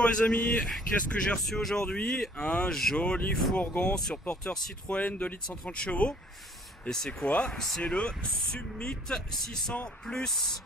Bonjour les amis, qu'est-ce que j'ai reçu aujourd'hui? Un joli fourgon sur porteur Citroën de litres 130 chevaux. Et c'est quoi? C'est le Summit 600 Plus.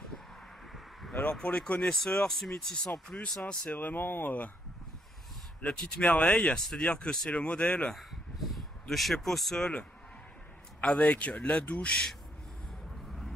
Alors pour les connaisseurs, Summit 600 Plus, hein, c'est vraiment euh, la petite merveille. C'est-à-dire que c'est le modèle de chez Possol avec la douche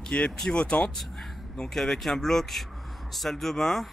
qui est pivotante. Donc avec un bloc salle de bain,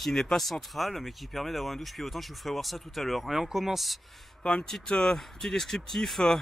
qui n'est pas centrale, mais qui permet d'avoir un douche pivotante. Je vous ferai voir ça tout à l'heure. Et on commence par un petit, euh, petit descriptif euh,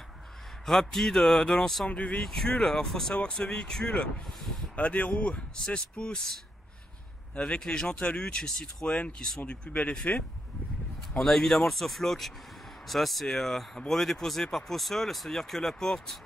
rapide euh, de l'ensemble du véhicule. Alors, faut savoir que ce véhicule a des roues 16 pouces avec les jantes à lutte chez Citroën qui sont du plus bel effet. On a évidemment le softlock. Ça, c'est un brevet déposé par Possol, c'est-à-dire que la porte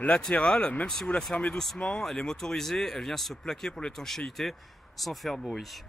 latérale, même si vous la fermez doucement, elle est motorisée, elle vient se plaquer pour l'étanchéité sans faire bruit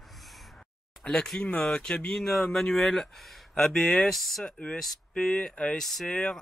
la clim euh, cabine manuelle ABS, ESP, ASR,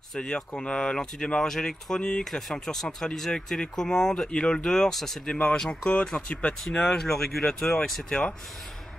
c'est-à-dire qu'on a l'antidémarrage électronique, la fermeture centralisée avec télécommande, e-holder, ça c'est le démarrage en côte, l'anti-patinage, le régulateur, etc.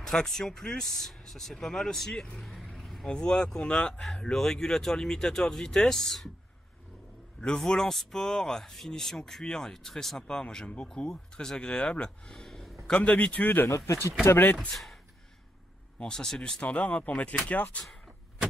Traction plus, ça c'est pas mal aussi. On voit qu'on a le régulateur limitateur de vitesse, le volant sport, finition cuir, il est très sympa, moi j'aime beaucoup, très agréable. Comme d'habitude, notre petite tablette Ça c'est du standard hein, pour mettre les cartes,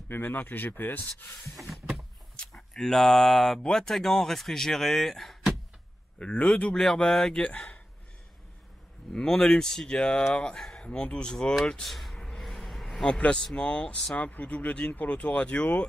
mais maintenant avec les GPS. La boîte à gants réfrigérée, le double airbag, mon allume-cigare, mon 12 volts, emplacement simple ou double DIN pour l'autoradio,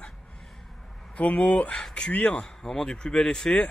pommeau cuir, vraiment du plus bel effet,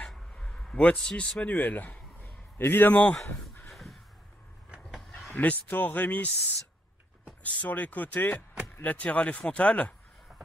boîte 6 manuelle. Évidemment, les stores Remis sur les côtés, latéral et frontal.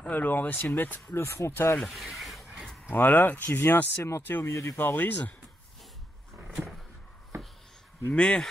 Alors on va essayer de mettre le frontal, voilà, qui vient s'aimanter au milieu du pare-brise. Mais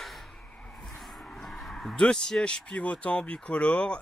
deux sièges pivotants bicolores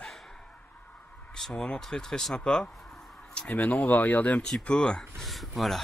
qui sont vraiment très très sympas. Et maintenant on va regarder un petit peu, voilà,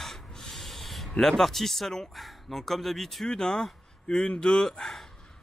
la partie salon. Donc comme d'habitude, hein, une, deux,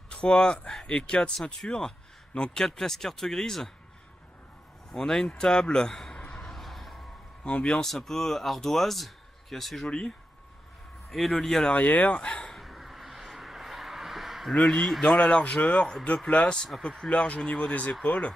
trois et quatre ceintures. Donc 4 places carte grise. On a une table ambiance un peu ardoise qui est assez jolie. Et le lit à l'arrière. Le lit dans la largeur, deux places, un peu plus large au niveau des épaules.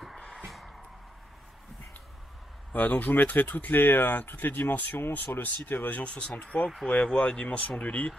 Voilà, donc je vous mettrai toutes les, euh, toutes les dimensions sur le site Évasion 63. Vous pourrez avoir les dimensions du lit,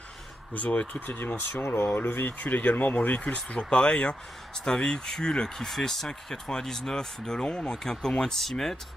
vous aurez toutes les dimensions. Le véhicule également, bon le véhicule c'est toujours pareil, hein. c'est un véhicule qui fait 5,99 de long, donc un peu moins de 6 mètres,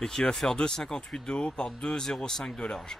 et qui va faire 2,58 de haut par 2,05 de large.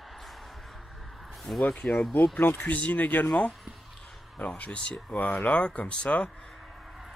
On voit qu'il y a un beau plan de cuisine également. Alors je vais essayer, voilà, comme ça.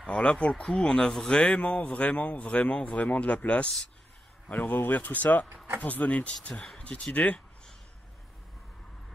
Alors là pour le coup on a vraiment, vraiment, vraiment, vraiment de la place. Allez on va ouvrir tout ça pour se donner une petite idée.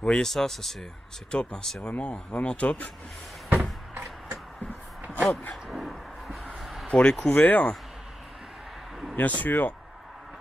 Vous voyez ça, ça c'est top, hein, c'est vraiment vraiment top. Hop. Pour les couverts, bien sûr,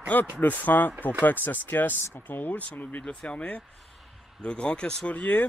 hop, le frein pour pas que ça se casse quand on roule, si on oublie de le fermer. Le grand cassollier.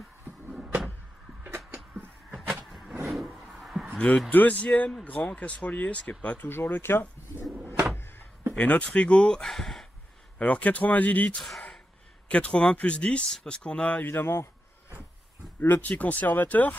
Le deuxième grand casserolier, ce qui n'est pas toujours le cas. Et notre frigo, alors 90 litres, 80 plus 10, parce qu'on a évidemment le petit conservateur,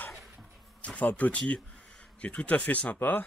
enfin petit, qui est tout à fait sympa.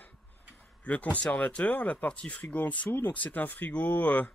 Le conservateur, la partie frigo en dessous, donc c'est un frigo, euh,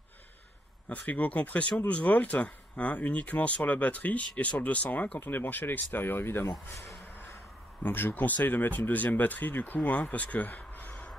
un frigo compression 12 volts, hein, uniquement sur la batterie et sur le 220 quand on est branché à l'extérieur évidemment. Donc je vous conseille de mettre une deuxième batterie du coup, hein, parce que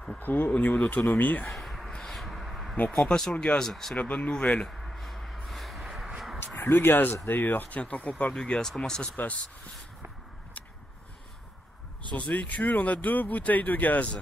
au coup, au niveau d'autonomie, on prend pas sur le gaz, c'est la bonne nouvelle. Le gaz d'ailleurs, tiens, tant qu'on parle du gaz, comment ça se passe Sur ce véhicule, on a deux bouteilles de gaz.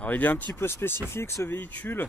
Alors il est un petit peu spécifique ce véhicule.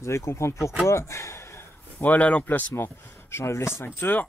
Vous allez comprendre pourquoi. Voilà l'emplacement. J'enlève l'extincteur.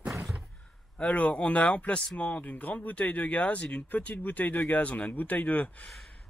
Alors, on a emplacement d'une grande bouteille de gaz et d'une petite bouteille de gaz. On a une bouteille de,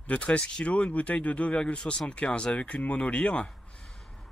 de 13 kg, une bouteille de 2,75 avec une monolire.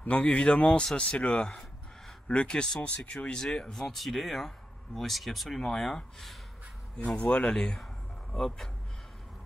Donc évidemment, ça c'est le, le caisson sécurisé, ventilé, hein. vous risquez absolument rien. Et on voit là les, hop,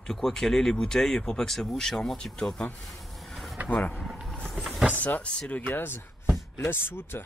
de quoi caler les bouteilles pour pas que ça bouge, c'est vraiment tip top. Hein. Voilà. Ça, c'est le gaz. La soute.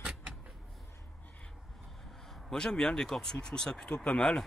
Moi j'aime bien le décor de soute, je trouve ça plutôt pas mal.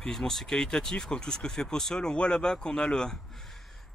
Puis bon, c'est qualitatif comme tout ce que fait Possol. On voit là-bas qu'on a le,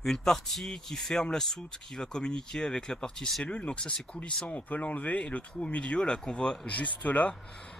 une partie qui ferme la soute qui va communiquer avec la partie cellule. Donc ça c'est coulissant, on peut l'enlever. Et le trou au milieu là qu'on voit juste là,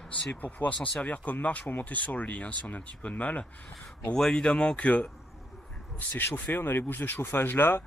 c'est pour pouvoir s'en servir comme marche pour monter sur le lit hein, si on a un petit peu de mal. On voit évidemment que c'est chauffé, on a les bouches de chauffage là.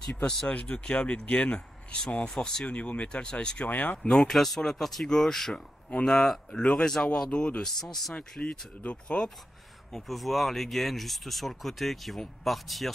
Petit passage de câbles et de gaines qui sont renforcés au niveau métal, ça risque rien. Donc là sur la partie gauche, on a le réservoir d'eau de 105 litres d'eau propre. On peut voir les gaines juste sur le côté qui vont partir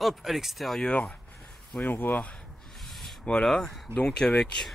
hop à l'extérieur. Voyons voir. Voilà, donc avec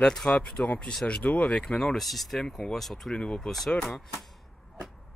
la trappe de remplissage d'eau, avec maintenant le système qu'on voit sur tous les nouveaux pots sols. Hein.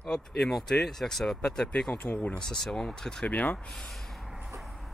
Hop, aimanté, c'est-à-dire que ça va pas taper quand on roule. Hein. Ça c'est vraiment très très bien.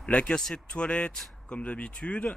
La cassette toilette, comme d'habitude.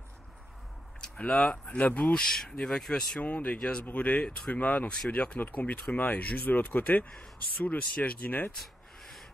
Là, la bouche d'évacuation des gaz brûlés Truma, donc ce qui veut dire que notre combi Truma est juste de l'autre côté, sous le siège d'inette.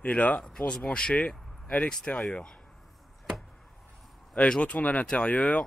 Et là, pour se brancher à l'extérieur. Allez, je retourne à l'intérieur.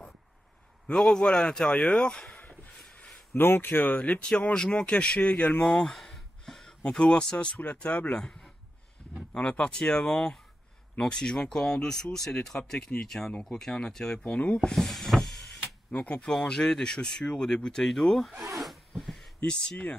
Me revoilà à l'intérieur. Donc, euh, les petits rangements cachés également. On peut voir ça sous la table, dans la partie avant. Donc, si je vais encore en dessous, c'est des trappes techniques, hein, donc aucun intérêt pour nous. Donc on peut ranger des chaussures ou des bouteilles d'eau. Ici,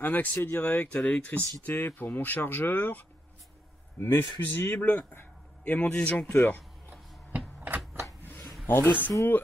un accès direct à l'électricité pour mon chargeur, mes fusibles et mon disjoncteur. En dessous,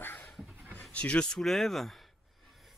si je soulève,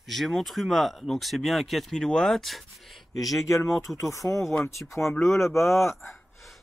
j'ai mon Truma, donc c'est bien à 4000 watts. Et j'ai également tout au fond, on voit un petit point bleu là-bas,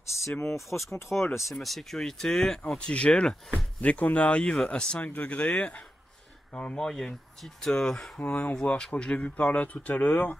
c'est mon frost control, c'est ma sécurité anti-gel. Dès qu'on arrive à 5 degrés, normalement il y a une petite, euh, on voit, je crois que je l'ai vu par là tout à l'heure.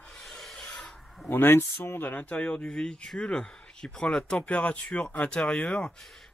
On a une sonde à l'intérieur du véhicule qui prend la température intérieure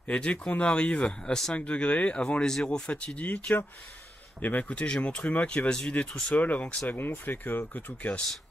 et dès qu'on arrive à 5 degrés, avant les zéros fatidiques, et eh ben écoutez, j'ai mon truma qui va se vider tout seul avant que ça gonfle et que tout casse.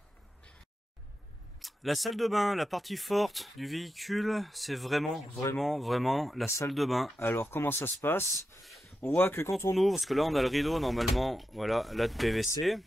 La salle de bain, la partie forte du véhicule, c'est vraiment, vraiment, vraiment la salle de bain. Alors comment ça se passe? On voit que quand on ouvre, parce que là on a le rideau normalement, voilà, là de PVC,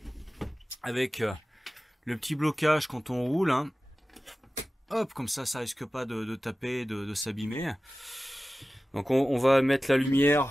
avec euh, le petit blocage quand on roule. Hein. Hop, comme ça, ça risque pas de, taper, de, s'abîmer. Donc on, on va mettre la lumière,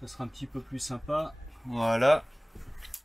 ça sera un petit peu plus sympa. Voilà.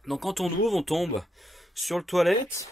Donc quand on ouvre, on tombe sur le toilette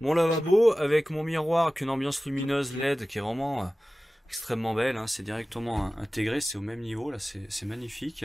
mon lavabo avec mon miroir qu'une ambiance lumineuse LED qui est vraiment euh, extrêmement belle. Hein. c'est directement intégré, c'est au même niveau là, c'est magnifique.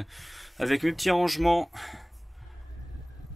Avec mes petits rangements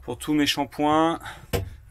pour tous mes shampoings,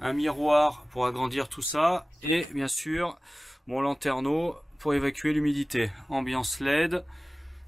un miroir pour agrandir tout ça et bien sûr mon lanterneau pour évacuer l'humidité. Ambiance LED,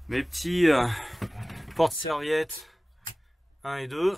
mes petits euh, porte-serviettes 1 et 2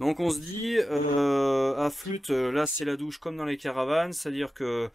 donc on se dit, euh, à flûte, euh, là c'est la douche comme dans les caravanes, c'est-à-dire que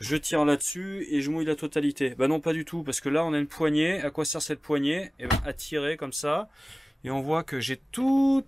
je tire là-dessus et je mouille la totalité. Bah non pas du tout, parce que là on a une poignée, à quoi sert cette poignée? Eh ben, à tirer comme ça, et on voit que j'ai toute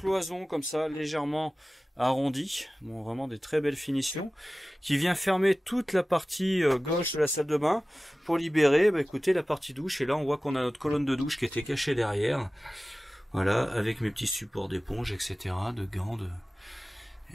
cloison comme ça, légèrement arrondie, bon vraiment des très belles finitions, qui vient fermer toute la partie euh, gauche de la salle de bain pour libérer, bah écoutez, la partie douche, et là on voit qu'on a notre colonne de douche qui était cachée derrière. Voilà, avec mes petits supports d'éponge, etc., de gants,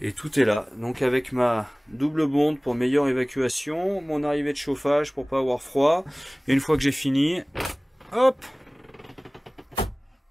Et tout est là. Donc avec ma double bonde pour meilleure évacuation, mon arrivée de chauffage pour pas avoir froid. Et une fois que j'ai fini, hop,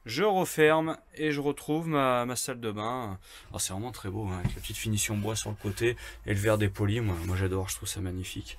je referme et je retrouve ma, salle de bain. Oh, c'est vraiment très beau, hein, avec la petite finition bois sur le côté et le verre dépoli. Moi, moi j'adore, je trouve ça magnifique.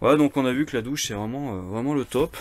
Voilà, donc on a vu que la douche c'est vraiment, euh, vraiment le top.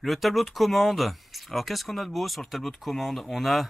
Le tableau de commande. Alors qu'est-ce qu'on a de beau sur le tableau de commande? On a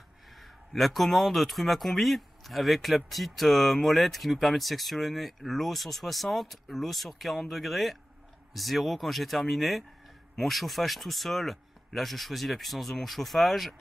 la commande Truma Combi avec la petite euh, molette qui nous permet de sectionner l'eau sur 60, l'eau sur 40 degrés, 0 quand j'ai terminé, chauffage tout seul, là je choisis la puissance de mon chauffage,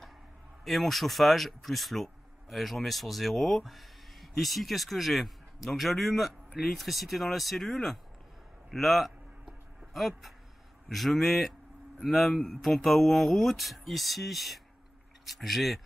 et mon chauffage plus l'eau. Et je remets sur 0. Ici qu'est-ce que j'ai? Donc j'allume l'électricité dans la cellule, là, hop, je mets ma pompe à eau en route. Ici, j'ai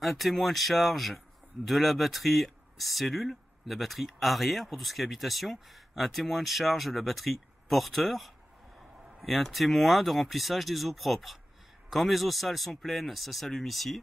un témoin de charge de la batterie cellule. la batterie arrière pour tout ce qui est habitation, un témoin de charge de la batterie porteur et un témoin de remplissage des eaux propres. Quand mes eaux sales sont pleines, ça s'allume ici.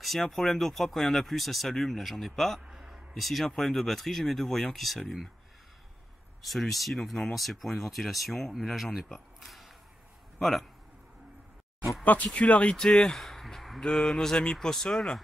S'il y a un problème d'eau propre, quand il n'y en a plus, ça s'allume, là j'en ai pas. Et si j'ai un problème de batterie, j'ai mes deux voyants qui s'allument. Celui-ci, donc normalement c'est pour une ventilation, mais là j'en ai pas. Voilà. Donc particularité de nos amis Possol,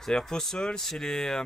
c'est-à-dire Possol, c'est les, euh,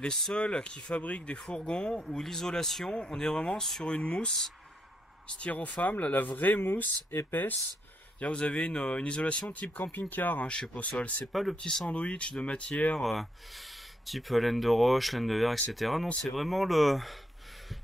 les seuls qui fabriquent des fourgons où l'isolation, on est vraiment sur une mousse styrofoam, la vraie mousse épaisse. Vous avez une, isolation type camping-car hein, chez Possol. C'est pas le petit sandwich de matière euh, type laine de roche, laine de verre, etc. Non, c'est vraiment le,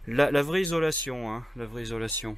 la, vraie isolation. Hein, la vraie isolation.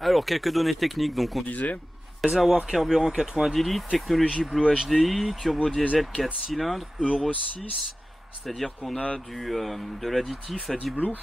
Alors, quelques données techniques, donc on disait. Réservoir carburant 90 litres, technologie Blue HDI, turbo diesel 4 cylindres, Euro 6, c'est-à-dire qu'on a du, euh, de l'additif à Blue.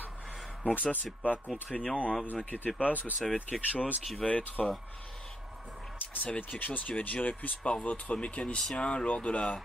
Donc ça c'est pas contraignant, hein, vous inquiétez pas, parce que ça va être quelque chose qui va être euh, ça va être quelque chose qui va être géré plus par votre mécanicien lors de la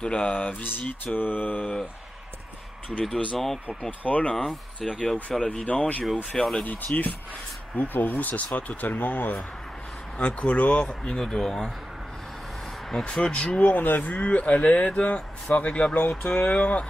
de la visite euh, tous les deux ans pour le contrôle. Hein. C'est-à-dire qu'il va vous faire la vidange, il va vous faire l'additif. Ou pour vous, ça sera totalement incolore, inodore. Hein. Donc feu de jour, on a vu à l'aide, phare réglable en hauteur,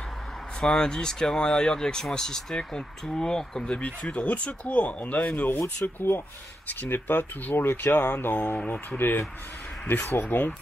frein disque avant et arrière, direction assistée, contour, comme d'habitude. Roue de secours, on a une roue de secours, ce qui n'est pas toujours le cas hein, dans, tous les, fourgons.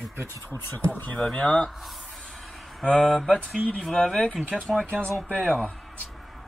Une petite roue de secours qui va bien. Euh, batterie livrée avec, une 95 ampères.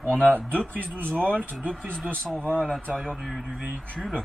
On a deux prises 12 volts, deux prises 220 à l'intérieur du véhicule.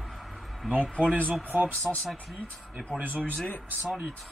Donc pour les eaux propres 105 litres et pour les eaux usées 100 litres.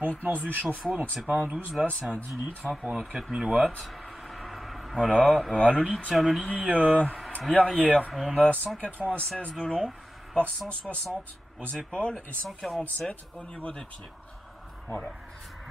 Contenance du chauffe-eau, donc c'est pas un 12 là, c'est un 10 litres hein, pour notre 4000 watts. Voilà. Euh, ah, le lit, tiens, le lit, euh, arrière, on a 196 de long par 160 aux épaules et 147 au niveau des pieds. Voilà.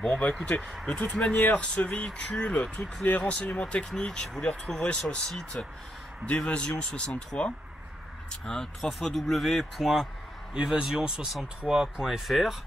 Bon bah écoutez, de toute manière, ce véhicule, tous les renseignements techniques, vous les retrouverez sur le site d'Évasion 63 hein, www.évasion63.fr.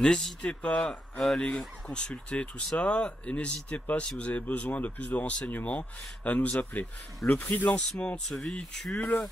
N'hésitez pas à aller consulter tout ça et n'hésitez pas si vous avez besoin de plus de renseignements à nous appeler. Le prix de lancement de ce véhicule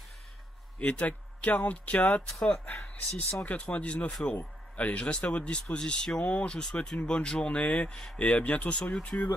est à 44 699 euros. Allez, je reste à votre disposition, je vous souhaite une bonne journée et à bientôt sur YouTube.